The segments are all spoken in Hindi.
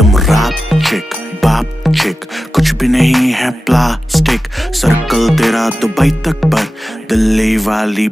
तुम राप चिक बाप चिक कुछ भी नहीं है प्लास्टिक सर्कल तेरा दुबई तक पर। दिल्ली वाली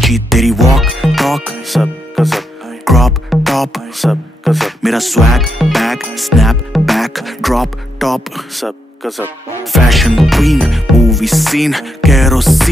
जी तेरी वॉक टॉक सब का सब। क्रॉप टॉप सब का सब। मेरा swag bag snap back drop top सब का सब। Fashion queen movie scene kerosene